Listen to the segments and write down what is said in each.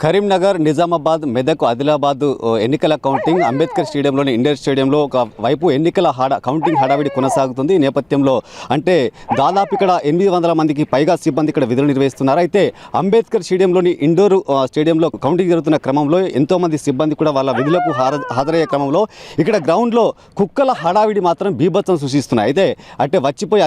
కరీంనగర్ నిజామాబాద్ మెదక్ ఆదిలాబాద్ ఎన్నికల కౌంటింగ్ అంబేద్కర్ స్టేడియంలోని ఇండోర్ స్టేడియంలో ఒక వైపు ఎన్నికల హడ కౌంటింగ్ హడావిడి కొనసాగుతుంది. ఈ నేపథ్యంలో అంటే దాదాపు ఇక్కడ ఎనిమిది వందల మందికి పైగా సిబ్బంది ఇక్కడ విధులు నిర్వహిస్తున్నారు. అయితే అంబేద్కర్ స్టేడియంలోని ఇండోర్ స్టేడియంలో కౌంటింగ్ జరుగుతున్న క్రమంలో ఎంతోమంది సిబ్బంది కూడా వాళ్ళ విధులకు హార- హాజరయ్యే క్రమంలో ఇక్కడ గ్రౌండ్లో కుక్కల హడావిడి మాత్రం బీభత్సం సృష్టిస్తున్నాయి. అయితే అంటే వచ్చిపోయే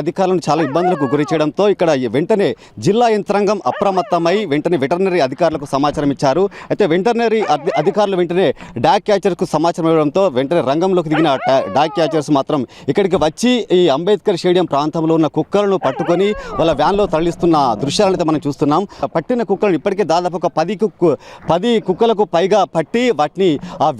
అధికారులను చాలా ఇబ్బందులకు గురి చేయడంతో ఇక్కడ వెంటనే జిల్లా యంత్రాంగం అప్రమత్తమై వెంటనే వెటర్నరీ అధికారులకు సమాచారం ఇచ్చారు అయితే వెంటనరీ అధికారులు వెంటనే డాక్ క్యాచర్కు సమాచారం ఇవ్వడంతో వెంటనే రంగంలోకి దిగిన డాగ్ డాక్ క్యాచర్స్ మాత్రం ఇక్కడికి వచ్చి ఈ అంబేద్కర్ స్టేడియం ప్రాంతంలో ఉన్న కుక్కలను పట్టుకొని వాళ్ళ వ్యాన్లో తరలిస్తున్న దృశ్యాలను అయితే మనం చూస్తున్నాం. పట్టిన కుక్కలను ఇప్పటికే దాదాపు ఒక పది కుక్కు పది కుక్కలకు పైగా పట్టి వాటిని ఆ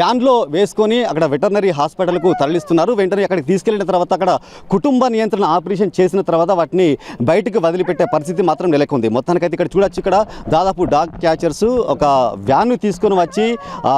వ్యాన్లో వేసుకొని అక్కడ వెటర్నరీ హాస్పిటల్కు తరలిస్తున్నారు. వెంటనే అక్కడికి తీసుకెళ్ళిన తర్వాత అక్కడ కుటుంబ నియంత్రణ ఆపరేషన్ చేసిన తర్వాత వాటిని బయటకు వదిలిపెట్టే పరిస్థితి మాత్రం నెలకొంది. మొత్తానికైతే ఇక్కడ చూడొచ్చు. ఇక్కడ దాదాపు డాగ్ క్యాచర్స్ ఒక వ్యాన్ తీసుకొని వచ్చి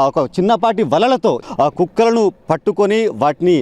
ఒక చిన్నపాటి వలలతో ఆ కుక్కలను పట్టుకొని వాటిని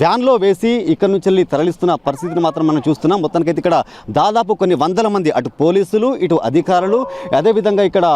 వ్యాన్లో వేసి ఇక్కడ నుంచి వెళ్ళి తరలిస్తున్న పరిస్థితిని మాత్రం మనం చూస్తున్నాం. మొత్తానికైతే ఇక్కడ దాదాపు కొన్ని వందల మంది అటు పోలీసులు ఇటు అధికారులు అదేవిధంగా ఇక్కడ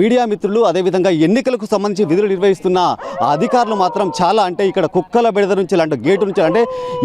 మీడియా మిత్రులు అదేవిధంగా ఎన్నికలకు సంబంధించి విధులు నిర్వహిస్తున్న అధికారులు మాత్రం చాలా అంటే ఇక్కడ కుక్కల బెడద నుంచి అంటే గేటు నుంచి అంటే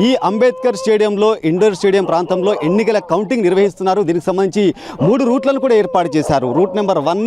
ఈ అంబేద్కర్ స్టేడియంలో ఇండోర్ స్టేడియం ప్రాంతంలో ఎన్నికల కౌంటింగ్ నిర్వహిస్తున్నారు. దీనికి సంబంధించి మూడు రూట్లను కూడా ఏర్పాటు చేశారు. Route number one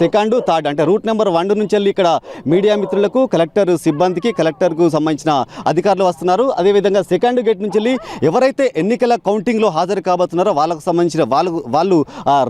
second third. అంటే రూట్ నెంబర్ వన్ నుంచి వెళ్ళి ఇక్కడ మీడియా మిత్రులకు కలెక్టర్ సిబ్బందికి కలెక్టర్కు సంబంధించిన అధికారులు వస్తున్నారు. అదేవిధంగా సెకండ్ గేట్ నుంచి వెళ్ళి ఎవరైతే ఎన్నికల కౌంటింగ్లో హాజరు కాబోతున్నారో వాళ్ళకు సంబంధించిన వాళ్ళు వాళ్ళు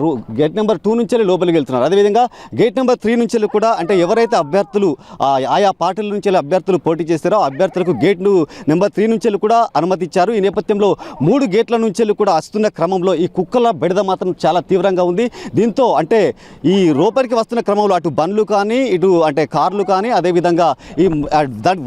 రూ గేట్ నెంబర్ టూ నుంచి వెళ్ళి లోపలికి వెళ్తున్నారు. అదేవిధంగా గేట్ నెంబర్ త్రీ నుంచి వెళ్ళి కూడా అంటే ఎవరైతే అభ్యర్థులు ఆ, ఆయా పార్టీల నుంచి వెళ్ళి అభ్యర్థులు పోటీ చేస్తారో అభ్యర్థులకు గేట్ నెంబర్ త్రీ నుంచి వెళ్ళి కూడా అనుమతి ఇచ్చారు ఈ నేపథ్యంలో మూడు గేట్ల నుంచి వెళ్ళి కూడా వస్తున్న క్రమంలో ఈ కుక్కల బెడద మాత్రం చాలా తీవ్రంగా ఉంది. దీంతో అంటే ఈ రూపరికి వస్తున్న క్రమంలో అటు బండ్లు కానీ ఇటు అంటే కార్లు కానీ అదేవిధంగా ఈ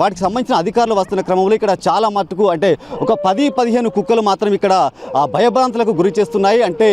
వాటికి సంబంధించిన అధికారులు వస్తున్న క్రమంలో ఇక్కడ చాలా మట్టుకు అంటే ఒక పది పదిహేను కుక్కలు మాత్రం ఇక్కడ ఆ భయభ్రాంతులకు గురి చేస్తున్నాయి. అంటే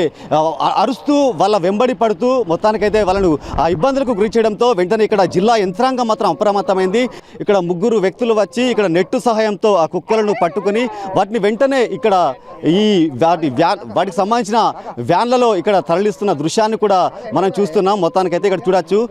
అరుస్తూ వాళ్ళ వెంబడి పడుతూ మొత్తానికైతే వాళ్ళను ఆ ఇబ్బందులకు గురి చేయడంతో వెంటనే ఇక్కడ జిల్లా యంత్రాంగం మాత్రం అప్రమత్తమైంది. ఇక్కడ ముగ్గురు వ్యక్తులు వచ్చి ఇక్కడ నెట్టు సహాయంతో ఆ కుక్కలను పట్టుకొని వాటిని వెంటనే ఇక్కడ ఈ వాటి వ్యాన్ వాటికి సంబంధించిన వ్యాన్లలో ఇక్కడ తరలిస్తున్న దృశ్యాన్ని కూడా మనం చూస్తున్నాం. మొత్తానికైతే ఇక్కడ చూడొచ్చు.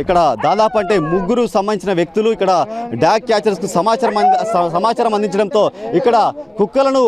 ఇక్కడ దాదాపు అంటే ముగ్గురు సంబంధించిన వ్యక్తులు ఇక్కడ డాగ్ క్యాచర్స్కు సమాచారం అంది- స- సమాచారం అందించడంతో ఇక్కడ కుక్కలను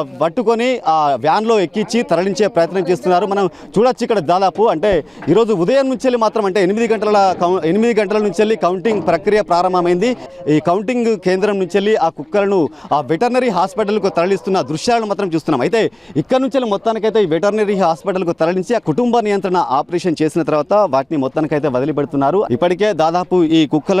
పట్టుకొని ఆ వ్యాన్లో ఎక్కించి తరలించే ప్రయత్నం చేస్తున్నారు. మనం చూడొచ్చు ఇక్కడ దాదాపు అంటే ఈరోజు ఉదయం నుంచి వెళ్ళి మాత్రం అంటే ఎనిమిది గంటల ఎనిమిది గంటల నుంచి వెళ్ళి కౌంటింగ్ ప్రక్రియ ప్రారంభమైంది. ఈ కౌంటింగ్ కేంద్రం నుంచి వెళ్ళి ఆ కుక్కలను ఆ వెటర్నరీ హాస్పిటల్కు తరలిస్తున్న దృశ్యాలను మాత్రం చూస్తున్నాం. అయితే ఇక్కడ నుంచి వెళ్ళి మొత్తానికైతే ఈ వెటర్నరీ హాస్పిటల్కు తరలించి ఆ కుటుంబ నియంత్రణ ఆపరేషన్ చేసిన తర్వాత వాటిని మొత్తానికి అయితే వదిలిపెడుతున్నారు. ఇప్పటికే దాదాపు ఈ కుక్కల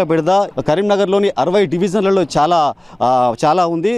బిడద కరీంనగర్లోని అరవై డివిజన్లలో చాలా చాలా ఉంది.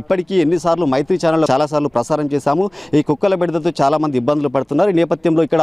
ఇప్పటికీ ఎన్నిసార్లు మైత్రి ఛానల్లో చాలాసార్లు ప్రసారం చేశాము. ఈ కుక్కల బిడదతో చాలా మంది ఇబ్బందులు పడుతున్నారు. ఈ నేపథ్యంలో ఇక్కడ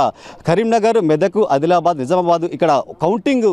కరీంనగర్ మెదక్ ఆదిలాబాద్ నిజామాబాద్ ఇక్కడ కౌంటింగ్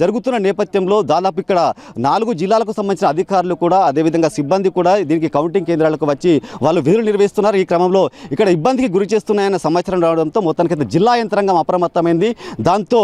జరుగుతున్న నేపథ్యంలో దాదాపు ఇక్కడ నాలుగు జిల్లాలకు సంబంధించిన అధికారులు కూడా అదేవిధంగా సిబ్బంది కూడా దీనికి కౌంటింగ్ కేంద్రాలకు వచ్చి వాళ్ళు విధులు నిర్వహిస్తున్నారు. ఈ క్రమంలో ఇక్కడ ఇబ్బందికి గురి చేస్తున్నాయన్న సమాచారం రావడంతో మొత్తానికి జిల్లా యంత్రాంగం అప్రమత్తమైంది. దాంతో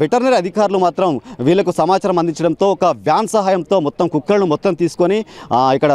వెటర్నరీ అధికారులు మాత్రం వీళ్ళకు సమాచారం అందించడంతో ఒక వ్యాన్ సహాయంతో మొత్తం కుక్కలను మొత్తం తీసుకొని ఇక్కడ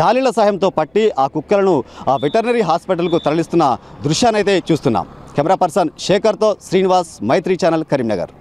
జాలీల సహాయంతో పట్టి ఆ కుక్కలను ఆ వెటర్నరీ హాస్పిటల్కు తరలిస్తున్న దృశ్యాన్ని అయితే చూస్తున్నాం. కెమెరా పర్సన్ శేఖర్తో శ్రీనివాస్ మైత్రి ఛానల్ కరీంనగర్.